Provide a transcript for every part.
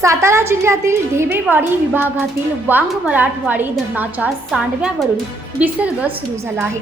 सातारा जिल्ह्यातील ढेबेवाडी विभागातील वांग मराठवाडी धरणाच्या सांडव्यावरून विसर्ग सुरू झाला आहे.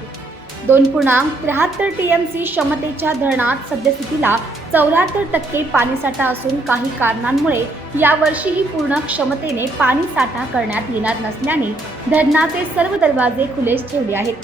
दोन पूर्णांक त्र्याहत्तर टी एम सी क्षमतेच्या धरणात सद्यस्थितीला चौऱ्याहत्तर टक्के पाणीसाठा असून काही कारणांमुळे यावर्षीही पूर्ण क्षमतेने पाणीसाठा करण्यात येणार नसल्याने धरणाचे सर्व दरवाजे खुलेच ठेवले आहेत.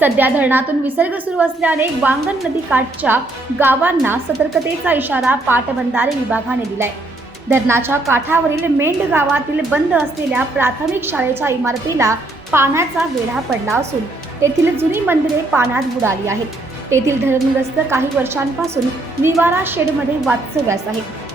सध्या धरणातून विसर्ग सुरू असल्याने वांगण नदीकाठच्या गावांना सतर्कतेचा इशारा पाटबंधारे विभागाने दिलाय. धरणाच्या काठावरील मेंढ गावातील बंद असलेल्या प्राथमिक शाळेच्या इमारतीला पाण्याचा वेढा पडला असून तेथील जुनी मंदिरे पाण्यात बुडाली आहेत. तेथील धरणग्रस्त काही वर्षांपासून निवारा शेडमध्ये वास्तव्यास आहेत